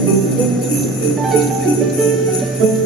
Thank you.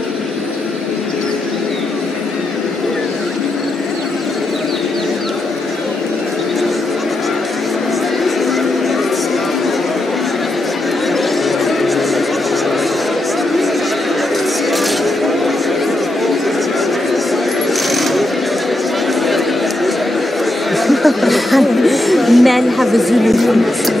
Men have a Zulu name.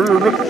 Brrr.